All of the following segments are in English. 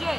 Hold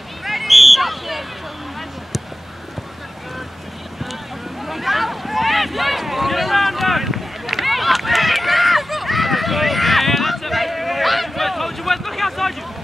you wait,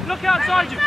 look outside you.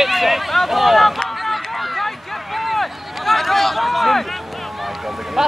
That's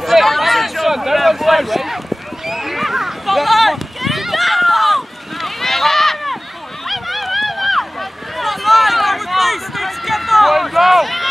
it, that's go!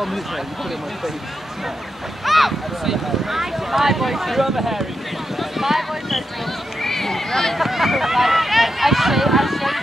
You're bombing mate. You put it in my face. My boyfriend. You have a hairy. My boyfriend. I say, I say.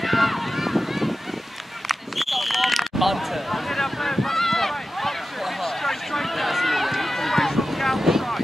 Bunter.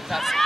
Get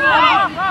Oh,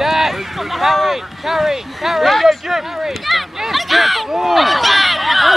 Yes! Carry, carry, carry, Yeah, yeah, carry.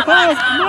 Nice.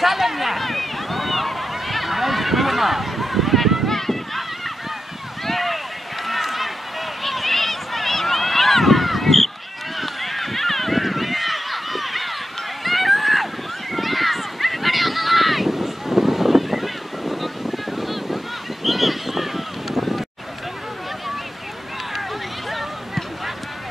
Challenge!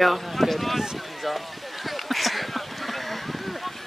Yeah. Good. He's on.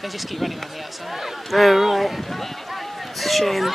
they just keep running on the outside. Oh, right. It's a shame.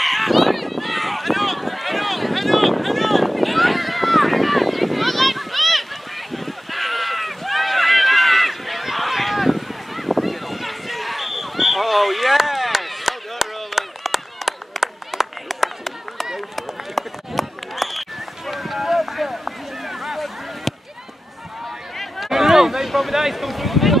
No problem, nice. Come through the middle.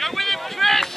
Go with him, Chris!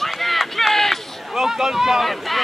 Chris! Well done, Charlie.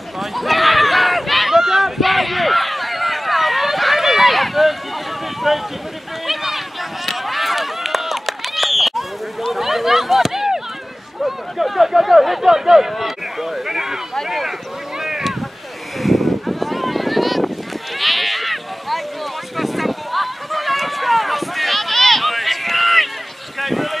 Okay, release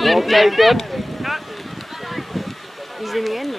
Well taken. He's in the end now.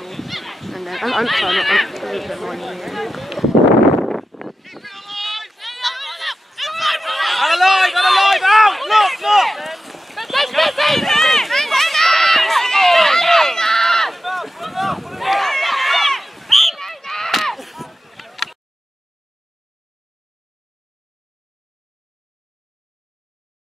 And then, I'm, I'm sorry, I'm, I'm more in the end.